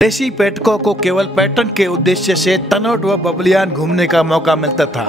देसी पर्यटकों को केवल पर्यटन के उद्देश्य से तनोट व बबलियान घूमने का मौका मिलता था।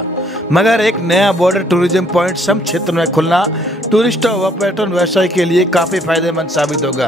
मगर एक नया बॉर्डर टूरिज़्म पॉइंट सम क्षेत्र में खुलना टूरिस्टों व पर्यटन व्यवसाय के लिए काफ़ी फ़ायदेमंद साबित होगा।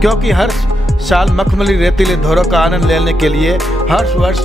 क्योंकि हर साल मखमली, रेतीले धोरों का आनंद लेने के लिए हर वर्ष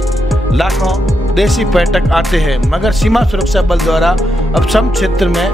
लाखों देशी पर्यटक आते हैं। मगर सीमा सुरक्षा बल द्वारा अब सम क्षेत्र में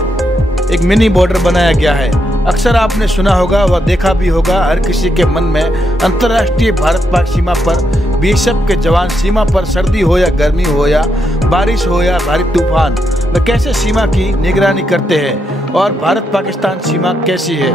एक मिनी बॉर्डर बनाया गया है। अक्सर आपने सुना होगा व देखा भी होगा, हर किसी के मन में अंतर्राष्ट्रीय भारत पाक सीमा पर बीएसएफ के जवान सीमा पर सर्दी हो या गर्मी हो या बारिश हो या भारी तूफ़ान, व कैसे सीमा की निगरानी करते हैं और भारत पाकिस्तान सीमा कैसी है,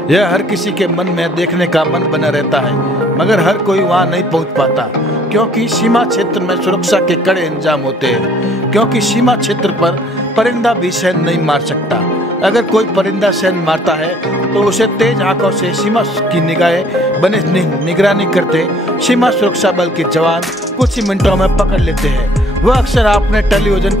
यह हर किसी के मन में देखने का मन बना रहता है। मगर हर कोई वहाँ नहीं पहुँच पाता, क्योंकि सीमा क्षेत्र में सुरक्षा के कड़े इंजाम होते हैं, क्योंकि सीमा क्षेत्र पर परिंदा भी सहन नहीं मार सकता। अगर कोई परिंदा सहन मारता है तो उसे तेज आँखों से सीमा की निगाहें बने निगरानी करते सीमा सुरक्षा बल के जवान कुछ ही मिनटों में पकड़ लेते हैं। वह अक्सर आपने टेलीविज़न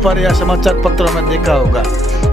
पर या समाचार पत्रों में देखा होगा।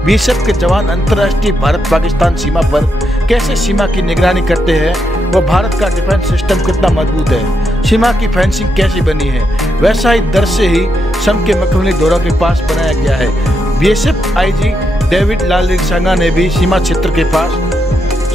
बीएसएफ के जवान अंतर्राष्ट्रीय भारत पाकिस्तान सीमा पर कैसे सीमा की निगरानी करते हैं वह भारत का डिफेंस सिस्टम कितना मज़बूत है, सीमा की फेंसिंग कैसी बनी है, वैसा ही दर से ही सम के मखमली दौरा के पास बनाया गया है। BSF IG David Lal Ringsanga ने भी सीमा क्षेत्र के पास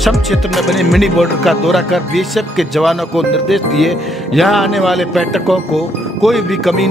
सम क्षेत्र में बने मिनी बॉर्डर का दौरा कर बीएसएफ के जवानों को निर्देश दिए। यहाँ आने वाले पर्यटकों को कोई भी कमी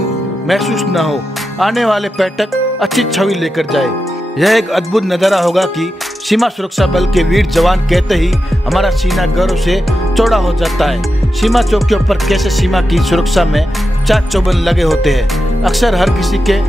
महसूस न हो। आने वाले पर्यटक अच्छी छवि लेकर जाए। यह एक अद्भुत नज़ारा होगा कि सीमा सुरक्षा बल के वीर जवान कहते ही हमारा सीना गर्व से चौड़ा हो जाता है। सीमा चौकियों पर कैसे सीमा की सुरक्षा में चाक चौबन लगे होते हैं? अक्सर हर किसी के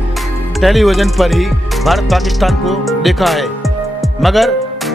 टेलीविज़न पर ही भारत पाकिस्तान को देखा है। मगर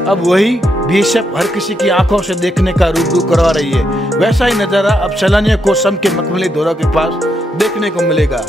अब वही बीएसएफ हर किसी की आँखों से देखने का रूबरू करवा रही है। वैसा ही नज़ारा अब सैलानियों को सम के मखमली दौरा के पास देखने को मिलेगा।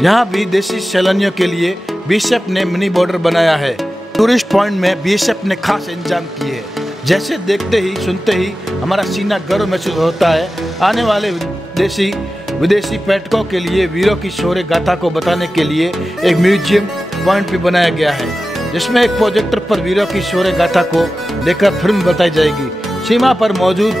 यहाँ भी देसी सैलानियों के लिए बीएसएफ ने मिनी बॉर्डर बनाया है। टूरिस्ट पॉइंट में बीएसएफ ने खास इंतज़ाम किए हैं। जैसे देखते ही, सुनते ही हमारा सीना गर्व महसूस होता है। आने वाले देसी, विदेशी पर्यटकों के लिए, वीरों की शौर्य गाथा को बताने के लिए एक म्यूज़ियम पॉइंट भी बनाया गया है। जिसमें एक प्रोजेक्टर पर वीरों की शौर्य गाथा को लेकर फ़िल्म बताई जाएगी। सीमा पर मौजूद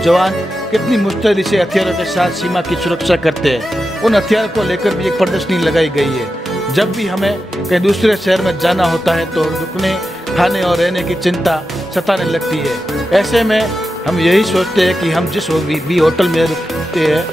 जवान कितनी मुस्तैदी से हथियारों के साथ सीमा की सुरक्षा करते हैं। उन हथियार को लेकर भी एक प्रदर्शनी लगाई गई है। जब भी हमें कहीं दूसरे शहर में जाना होता है तो रुकने खाने और रहने की चिंता सताने लगती है। ऐसे में हम यही सोचते हैं कि हम जिस भी, भी होटल में रुकते हैं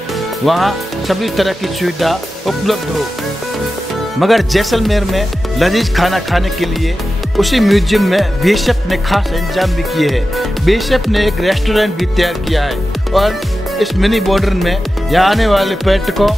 वहाँ सभी तरह की सुविधा उपलब्ध हो। मगर जैसलमेर में लजीज खाना खाने के लिए उसी म्यूज़ियम में बीएसएफ ने खास इंतज़ाम भी किए हैं। बीएसएफ ने एक रेस्टोरेंट भी तैयार किया है और इस मिनी बॉर्डर में यहाँ आने वाले पर्यटकों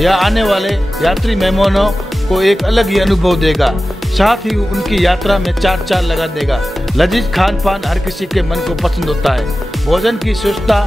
या आने वाले यात्री मेहमानों को एक अलग ही अनुभव देगा। साथ ही उनकी यात्रा में चार चार लगा देगा। लजीज खान पान हर किसी के मन को पसंद होता है। भोजन की सुस्ता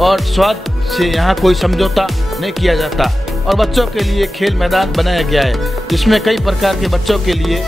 और स्वाद से यहाँ कोई समझौता नहीं किया जाता। और बच्चों के लिए खेल मैदान बनाया गया है, जिसमें कई प्रकार के बच्चों के लिए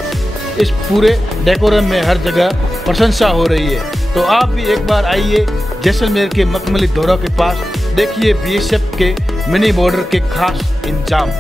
इस पूरे डेकोरम में हर जगह प्रशंसा हो रही है। तो आप भी एक बार आइए जैसलमेर के मखमली दौरा के पास। देखिए बीएसएफ के मिनी बॉर्डर के खास इंतज़ाम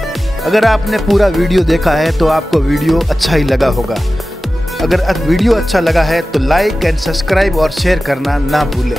अगर आपने पूरा वीडियो देखा है तो आपको वीडियो अच्छा ही लगा होगा। अगर वीडियो अच्छा लगा है तो लाइक एंड सब्सक्राइब और शेयर करना ना भूलें।